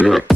Yeah.